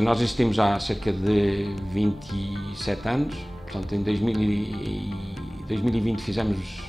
Nós existimos há cerca de 27 anos, portanto em 2020 fizemos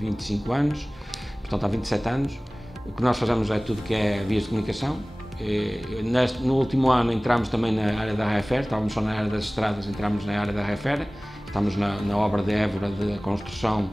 25 anos, portanto há 27 anos. O que nós fazemos é tudo que é vias de comunicação. No último ano entramos também na área da RFR, estávamos só na área das estradas, entramos na área da RFR, estamos na, na obra de Évora de construção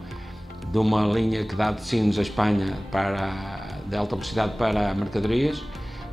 de uma linha que dá de Sines à Espanha para, de alta velocidade para mercadorias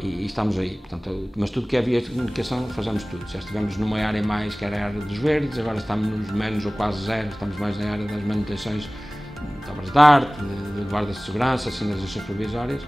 e, e, estamos aí. Portanto, mas tudo que é via de comunicação fazemos tudo. Já estivemos numa área mais que era a área dos verdes, agora estamos menos ou quase zero, estamos mais na área das manutenções de obras de arte, de, de guardas de segurança, sinalizações provisórias,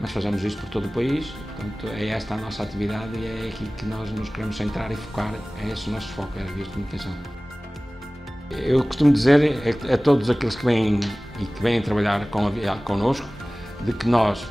mas fazemos isto por todo o país, portanto é esta a nossa atividade e é aqui que nós nos queremos centrar e focar, é esse o nosso foco, é as vias de comunicação. Eu costumo dizer a, a todos aqueles que vêm e que vêm trabalhar com, connosco, de que nós,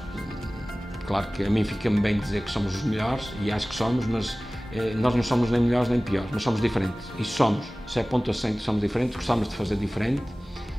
claro que a mim fica-me bem dizer que somos os melhores, e acho que somos, mas eh, nós não somos nem melhores nem piores, mas somos diferentes. Isso somos. Isso é ponto assente, somos diferentes, gostamos de fazer diferente,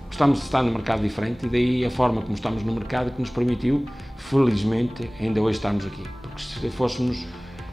gostamos de estar no mercado diferente e daí a forma como estamos no mercado que nos permitiu, felizmente, ainda hoje estarmos aqui. Porque se fôssemos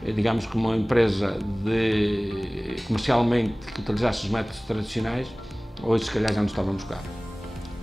eh, digamos que uma empresa de, comercialmente que utilizasse os métodos tradicionais, hoje se calhar já não estávamos cá.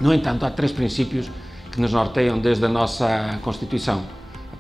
No entanto, há três princípios que nos norteiam desde a nossa Constituição.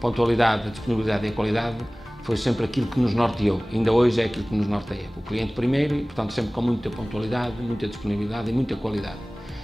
Pontualidade, a disponibilidade e a qualidade foi sempre aquilo que nos norteou. Ainda hoje é aquilo que nos norteia. O cliente primeiro e, portanto, sempre com muita pontualidade, muita disponibilidade e muita qualidade.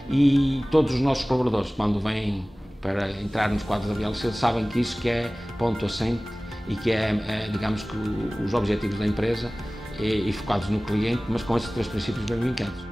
E todos os nossos colaboradores, quando vêm para entrar nos quadros da VLC, sabem que isso que é ponto assente e que é, é digamos que os objetivos da empresa e, e, focados no cliente, mas com esses três princípios bem vincados.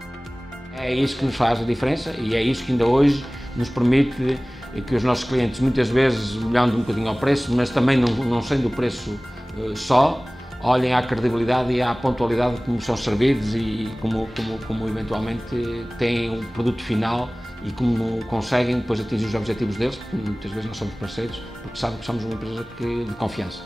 É isso que nos faz a diferença e é isso que ainda hoje nos permite que os nossos clientes, muitas vezes olhando um bocadinho ao preço, mas também não, não sendo o preço uh, só, olhem à credibilidade e à pontualidade como são servidos e como, como, como eventualmente têm um produto final e como conseguem depois atingir os objetivos deles, porque muitas vezes nós somos parceiros, porque sabem que somos uma empresa que, de confiança.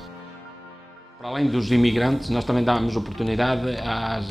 Para além dos imigrantes, nós também damos oportunidade às,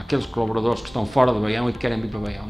àqueles colaboradores que estão fora do Baião e que querem vir para o Baião.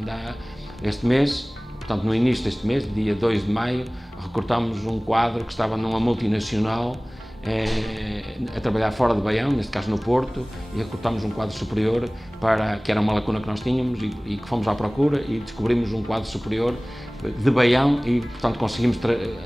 Este mês, portanto no início deste mês, dia 2 de maio, recortamos um quadro que estava numa multinacional é, a trabalhar fora de Baião, neste caso no Porto, e recrutámos um quadro superior para que era uma lacuna que nós tínhamos e, e que fomos à procura e descobrimos um quadro superior de Baião e, portanto, conseguimos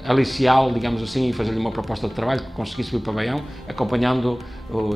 aliciá-lo, digamos assim, e fazer-lhe uma proposta de trabalho que conseguisse vir para Baião, acompanhando,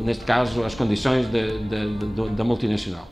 neste caso, as condições de, de, de, da multinacional.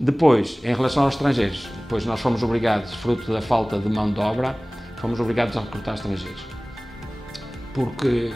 Depois, em relação aos estrangeiros, depois nós fomos obrigados, fruto da falta de mão de obra, fomos obrigados a recrutar estrangeiros porque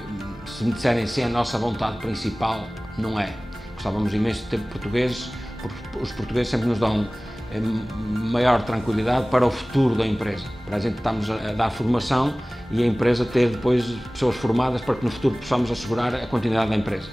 se me disserem se é a nossa vontade principal, não é. Gostávamos imenso de ter portugueses, porque os portugueses sempre nos dão eh, maior tranquilidade para o futuro da empresa. Para a gente estamos a dar formação e a empresa ter depois pessoas formadas para que no futuro possamos assegurar a continuidade da empresa.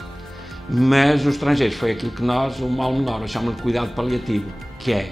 Mas os estrangeiros foi aquilo que nós, o mal menor, chamamos de cuidado paliativo, que é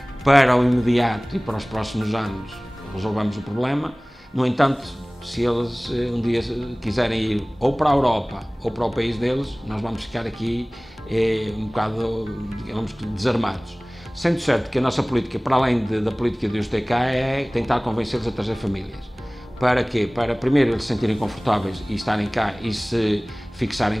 para o imediato e para os próximos anos resolvemos o problema, no entanto, se eles eh, um dia quiserem ir ou para a Europa ou para o país deles, nós vamos ficar aqui é, um bocado, digamos que, desarmados. Sendo certo que a nossa política, para além de, da política de os é tentar convencê-los a trazer famílias. Para quê? Para primeiro eles se sentirem confortáveis e estarem cá e se fixarem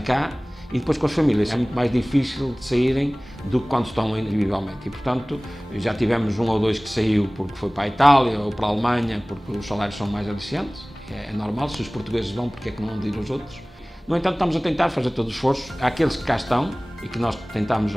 cá, e depois com as famílias é muito mais difícil de saírem do que quando estão individualmente. E, portanto, já tivemos um ou dois que saiu porque foi para a Itália ou para a Alemanha, porque os salários são mais aliciantes, é, é normal, se os portugueses vão, porque é que não de ir os outros? No entanto, estamos a tentar fazer todo o esforço, àqueles que cá estão e que nós tentamos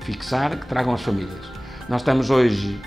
fixar, que tragam as famílias. Nós temos hoje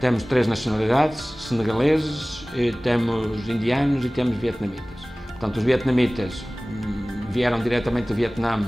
temos três nacionalidades, senegaleses, eh, temos indianos e temos vietnamitas. Portanto, os vietnamitas hum, vieram diretamente do Vietnã,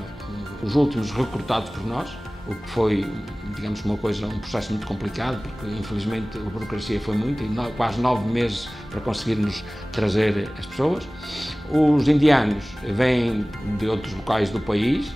os últimos recrutados por nós, o que foi, digamos, uma coisa, um processo muito complicado, porque infelizmente a burocracia foi muito, quase nove meses para conseguirmos trazer as pessoas. Os indianos vêm de outros locais do país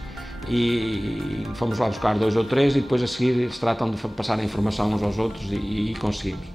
e fomos lá buscar dois ou três e depois a seguir eles tratam de passar a informação uns aos outros e, e conseguimos.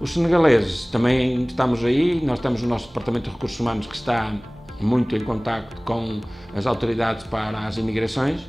Os senegaleses também estamos aí, nós temos o nosso Departamento de Recursos Humanos que está muito em contacto com as autoridades para as imigrações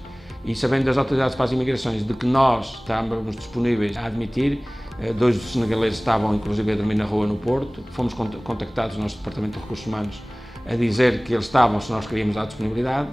e sabendo das autoridades para as imigrações de que nós estávamos disponíveis a admitir, eh, dois senegaleses estavam inclusive a dormir na rua no Porto, fomos contactados no nosso Departamento de Recursos Humanos a dizer que eles estavam se nós queríamos dar disponibilidade,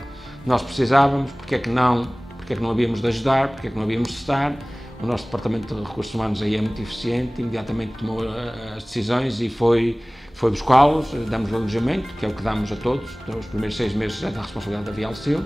nós precisávamos, porque é que não, porque é que não havíamos de ajudar, porque é que não havíamos de estar. O nosso Departamento de Recursos Humanos aí é muito eficiente, imediatamente tomou eh, as decisões e foi, foi buscá-los, damos alojamento, que é o que damos a todos, então, os primeiros seis meses é da responsabilidade da Vialcil,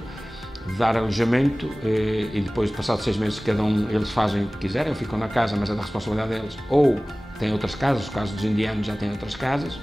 dar alojamento eh, e depois, passados seis meses, cada um, eles fazem o que quiserem, ficam na casa, mas é da responsabilidade deles, ou têm outras casas, no caso dos indianos já têm outras casas,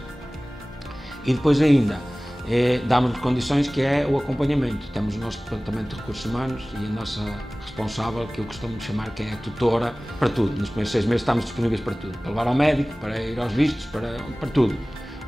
e depois ainda é, damos-lhe condições que é o acompanhamento. Temos o nosso Departamento de Recursos Humanos e a nossa responsável, que eu costumo chamar que é a tutora, para tudo. Nos primeiros seis meses estamos disponíveis para tudo. Para levar ao médico, para ir aos vistos, para, para tudo.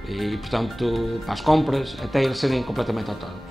E, portanto, para as compras, até eles serem completamente autónomos.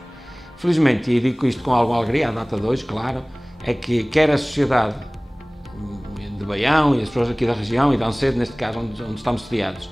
Felizmente, e digo isto com alguma alegria, à data de hoje, claro, é que quer a sociedade de Baião e as pessoas aqui da região e de Ancedo, neste caso onde, onde estamos sediados,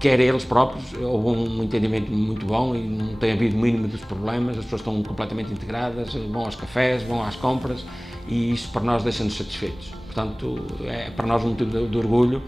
quer eles próprios, houve um entendimento muito bom e não tem havido mínimo dos problemas, as pessoas estão completamente integradas, vão aos cafés, vão às compras e isso para nós deixa-nos satisfeitos. Portanto, é para nós um motivo de, de, orgulho,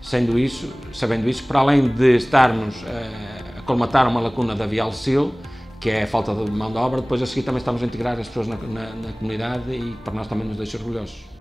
sendo isso, sabendo isso, para além de estarmos uh, a colmatar uma lacuna da Vialcil, que é a falta de mão de obra, depois a seguir também estamos a integrar as pessoas na, na, na comunidade e para nós também nos deixa orgulhosos.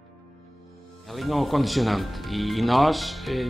A língua é um condicionante e, nós eh,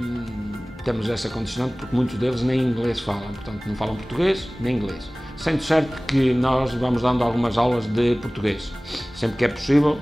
temos essa condicionante porque muitos deles nem inglês falam, portanto não falam português nem inglês. Sendo certo que nós vamos dando algumas aulas de português, sempre que é possível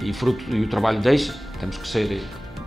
e, fruto, e o trabalho deixa, temos que ser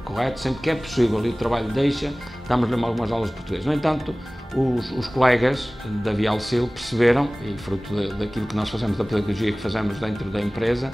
corretos, sempre que é possível e o trabalho deixa, damos-lhe algumas aulas de português. No entanto, os, os colegas da Vialcil perceberam, e fruto de, daquilo que nós fazemos, da pedagogia que fazemos dentro da empresa,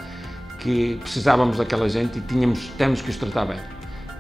que precisávamos daquela gente e tínhamos, temos que os tratar bem.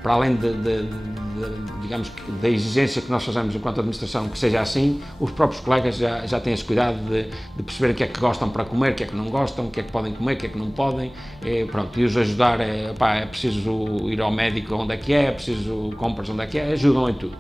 Para além de, de, de, digamos, da exigência que nós fazemos enquanto administração que seja assim, os próprios colegas já, já têm esse cuidado de, perceber o que é que gostam para comer, o que é que não gostam, o que é que podem comer, o que é que não podem, e, pronto, e os ajudar, é, é preciso ir ao médico onde é que é, é preciso compras onde é que é, ajudam em tudo.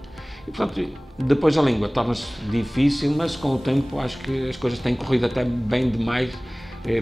E, portanto, depois a língua torna-se difícil, mas com o tempo acho que as coisas têm corrido até bem demais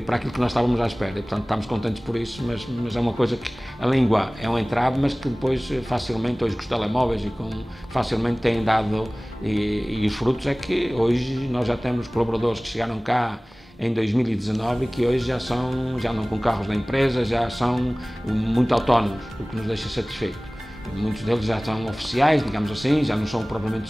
para aquilo que nós estávamos à espera. E, portanto, estamos contentes por isso, mas, mas é uma coisa que a língua é um entrave, mas que depois eh, facilmente, hoje com os telemóveis e com, facilmente tem dado, e, e os frutos é que hoje nós já temos colaboradores que chegaram cá em 2019 e que hoje já são, já andam com carros da empresa, já são muito autónomos, o que nos deixa satisfeito. Muitos deles já são oficiais, digamos assim, já não são propriamente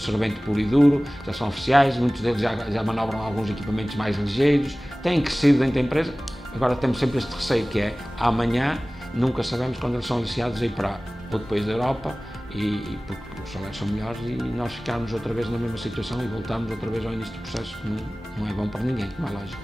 servente puro e duro, já são oficiais, muitos deles já, já manobram alguns equipamentos mais ligeiros, têm crescido dentro da empresa. Agora temos sempre este receio que é amanhã, nunca sabemos quando eles são aliciados a ir para outro país da Europa e, e porque os salários são melhores e nós ficarmos outra vez na mesma situação e voltarmos outra vez ao início do processo que não, não é bom para ninguém, como é lógico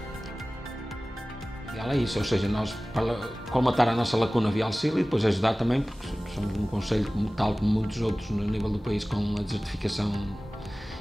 ideal é isso, ou seja, nós para colmatar a nossa lacuna vial-sil e depois ajudar também, porque somos um conselho como, tal como muitos outros no nível do país com a desertificação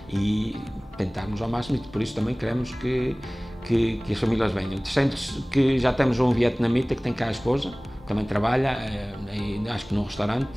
e tentarmos ao máximo e por isso também queremos que, que, que as famílias venham. Sendo que já temos um vietnamita que tem cá a esposa, também trabalha, é, acho que num restaurante,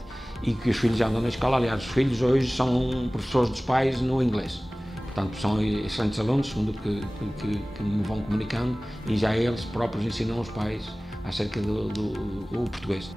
e que os filhos já andam na escola. Aliás, os filhos hoje são professores dos pais no inglês. Portanto, são excelentes alunos, segundo que, que, que, me vão comunicando, e já eles próprios ensinam os pais acerca do, do, do português.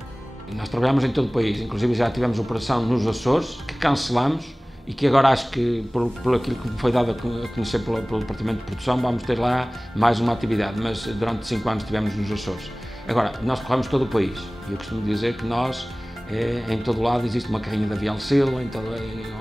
Nós trabalhamos em todo o país, inclusive já tivemos operação nos Açores, que cancelamos e que agora acho que, por, por aquilo que foi dado a conhecer pelo, pelo, Departamento de Produção, vamos ter lá mais uma atividade, mas durante cinco anos tivemos nos Açores. Agora, nós corremos todo o país e eu costumo dizer que nós, é, em todo lado, existe uma carrinha da Vialcil, em todo,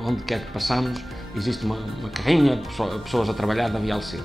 onde quer que passamos, existe uma, uma carrinha, pessoas a trabalhar da Vialcil.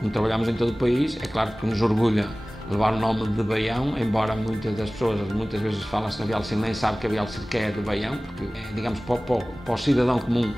Como trabalhamos em todo o país, é claro que nos orgulha levar o nome de Baião, embora muitas das pessoas, muitas vezes falam-se na Vialcil, nem sabe que a Vialcil é de Baião, porque, é, digamos, para, para, para, o cidadão comum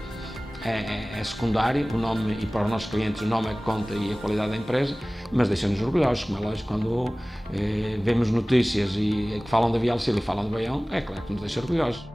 é, é, é, secundário, o nome, e para os nossos clientes o nome é que conta e a qualidade da empresa, mas deixa-nos orgulhosos, como é lógico, quando eh, vemos notícias e, que falam da Vialcil e falam de Baião, é claro que nos deixa orgulhosos.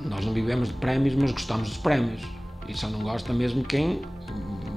Nós não vivemos de prémios, mas gostamos dos prémios e só não gosta mesmo quem,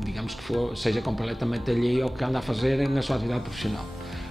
digamos que for, seja completamente alheio ao que anda a fazer na sua atividade profissional.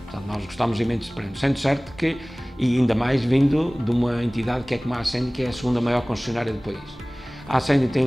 Portanto, nós gostamos imenso de prémios, sendo certo que, e ainda mais vindo de uma entidade que é como a Ascendi, que é a segunda maior concessionária do país. A Ascendi tem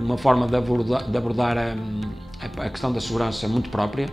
uma forma de abordar, de abordar a, a, questão da segurança muito própria,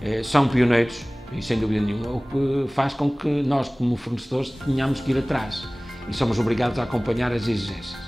eh, são pioneiros, e sem dúvida nenhuma, o que faz com que nós, como fornecedores, tenhamos que ir atrás e somos obrigados a acompanhar as exigências.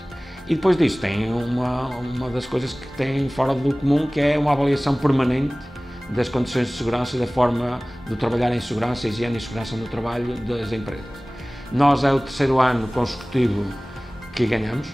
E depois disso tem uma, uma das coisas que tem fora do comum, que é uma avaliação permanente das condições de segurança e da forma de trabalhar em segurança, higiene e segurança no trabalho das empresas. Nós é o terceiro ano consecutivo que ganhamos.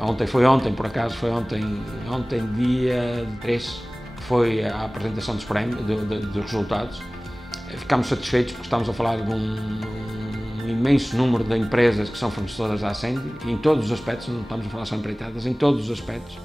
Ontem foi ontem, por acaso foi ontem, ontem dia 3, foi a apresentação dos prémios, dos resultados. Ficámos satisfeitos porque estamos a falar de um, um imenso número de empresas que são fornecedoras da Ascendi, em todos os aspectos, não estamos a falar só empreitadas, em todos os aspectos,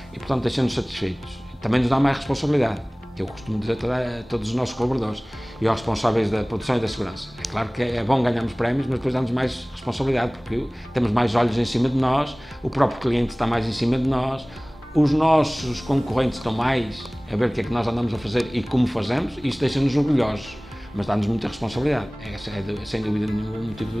e portanto deixando-nos satisfeitos. Também nos dá mais responsabilidade que eu costumo dizer a todos os nossos colaboradores e aos responsáveis da produção e da segurança. É claro que é bom ganharmos prémios, mas depois damos mais responsabilidade, porque temos mais olhos em cima de nós, o próprio cliente está mais em cima de nós, os nossos concorrentes estão mais a ver o que é que nós andamos a fazer e como fazemos, e isso deixa-nos orgulhosos mas dá-nos muita responsabilidade. É, é, sem dúvida nenhuma um motivo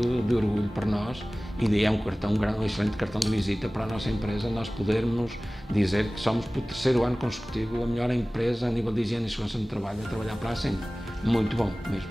de, de, orgulho para nós e é um cartão, um, excelente cartão de visita para a nossa empresa, nós podermos dizer que somos, por terceiro ano consecutivo, a melhor empresa a nível de higiene e segurança no trabalho a trabalhar para a Ascend. Muito bom mesmo.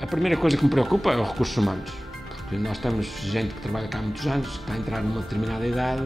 A primeira coisa que me preocupa é os recursos humanos. Porque nós temos gente que trabalha cá há muitos anos, que está a entrar numa determinada idade,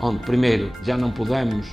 onde, primeiro, já não podemos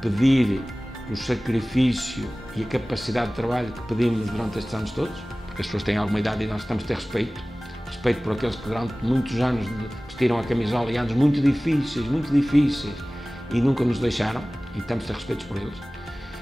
pedir o sacrifício e a capacidade de trabalho que pedimos durante estes anos todos, porque as pessoas têm alguma idade e nós temos de ter respeito, respeito por aqueles que durante muitos anos vestiram a camisola e anos muito difíceis, muito difíceis, e nunca nos deixaram, e temos de ter respeito por eles.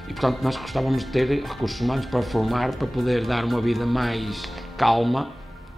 E, portanto, nós gostávamos de ter recursos humanos para formar, para poder dar uma vida mais calma,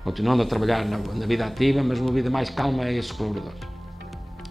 continuando a trabalhar na, na vida ativa, mas uma vida mais calma a esses colaboradores.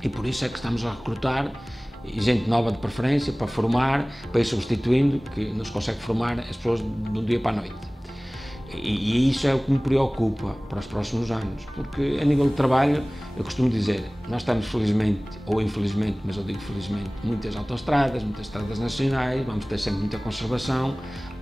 E por isso é que estamos a recrutar e gente nova de preferência para formar, para ir substituindo, que nos consegue formar as pessoas de um dia para a noite. E, e isso é o que me preocupa para os próximos anos, porque a nível de trabalho, eu costumo dizer, nós estamos felizmente, ou infelizmente, mas eu digo felizmente, muitas autoestradas, muitas estradas nacionais, vamos ter sempre muita conservação,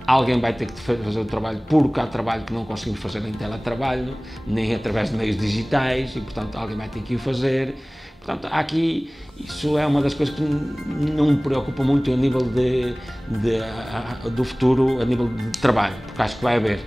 alguém vai ter que fazer o trabalho porque há trabalho que não conseguimos fazer em teletrabalho, nem através de meios digitais, e portanto alguém vai ter que o fazer, Portanto, aqui, isso é uma das coisas que não me preocupa muito a nível de, de a, do futuro, a nível de trabalho, porque acho que vai haver.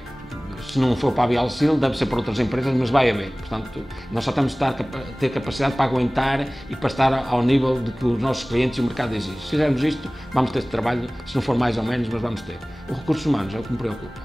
Se não for para a Bialcil, deve ser para outras empresas, mas vai haver. Portanto, nós só temos de estar, ter capacidade para aguentar e para estar ao nível de que os nossos clientes e o mercado exigem. Se fizermos isto, vamos ter esse trabalho, se não for mais ou menos, mas vamos ter. Os recursos humanos é o que me preocupa.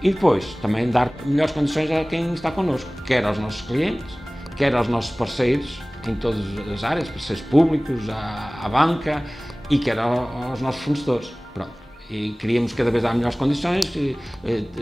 E depois, também dar melhores condições a quem está connosco, quer aos nossos clientes, quer aos nossos parceiros, em todas as áreas, parceiros públicos, à, à banca e quer aos nossos fornecedores. Pronto. E queríamos cada vez dar melhores condições, e,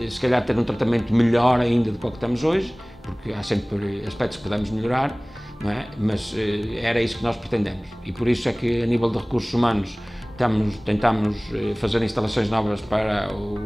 se calhar ter um tratamento melhor ainda do que o que temos hoje, porque há sempre aspectos que podemos melhorar, não é? mas eh, era isso que nós pretendemos. E por isso é que, a nível de recursos humanos, Estamos, tentamos eh, fazer instalações novas para o,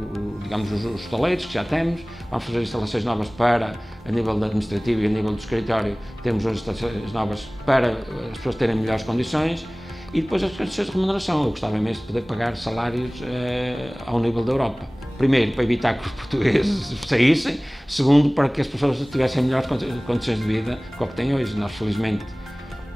digamos, os, os taleiros que já temos, vamos fazer instalações novas para, a nível administrativo e a nível do escritório, temos as instalações novas para as pessoas terem melhores condições e depois as condições de remuneração. Eu gostava mesmo de poder pagar salários eh, ao nível da Europa. Primeiro, para evitar que os portugueses saíssem, segundo, para que as pessoas tivessem melhores condições de vida que o que têm hoje. Nós, felizmente,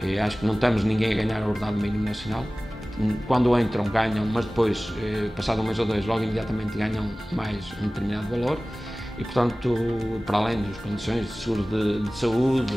eh, acho que não estamos ninguém a ganhar o ordenado mínimo nacional, quando entram ganham, mas depois, eh, passado um mês ou dois, logo imediatamente ganham mais um determinado valor e, portanto, para além das condições de seguro de, de saúde,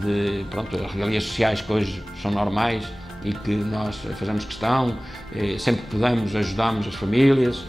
de pronto, as regalias sociais que hoje são normais e que nós fazemos questão, eh, sempre que podemos ajudamos as famílias,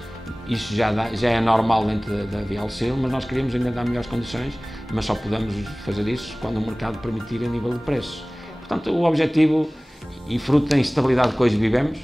isso já, dá, já é normal dentro da, da Vialcil, mas nós queríamos ainda dar melhores condições, mas só podemos fazer isso quando o mercado permitir a nível de preço. Portanto, o objetivo e fruto da instabilidade que hoje vivemos,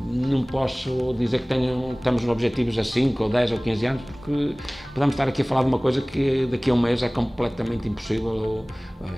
não posso dizer que tenho, estamos objetivos a 5 ou 10 ou 15 anos, porque podemos estar aqui a falar de uma coisa que daqui a um mês é completamente impossível.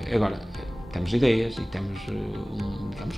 Eh, agora, temos ideias e temos, eh,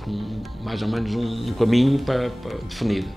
um, mais ou menos um, um caminho para, para, definido.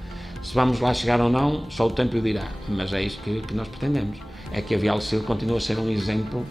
Se vamos lá chegar ou não, só o tempo o dirá, mas é isso que, que nós pretendemos. É que a Vial Sil continue a ser um exemplo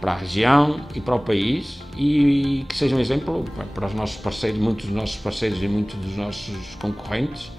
para a região e para o país e, que seja um exemplo para, os nossos parceiros, muitos dos nossos parceiros e muitos dos nossos concorrentes,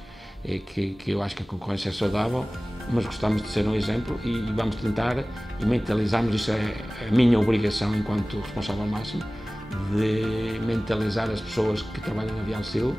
que, que eu acho que a concorrência é saudável, mas gostamos de ser um exemplo e vamos tentar e mentalizarmos, isso é a minha obrigação enquanto responsável máximo, de mentalizar as pessoas que trabalham na Viancil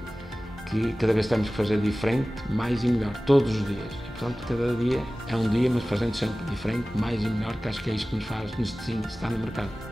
que cada vez temos que fazer diferente, mais e melhor, todos os dias. E, portanto, cada dia é um dia, mas fazendo sempre diferente, mais e melhor, que acho que é isso que nos faz, nos decide estar no mercado.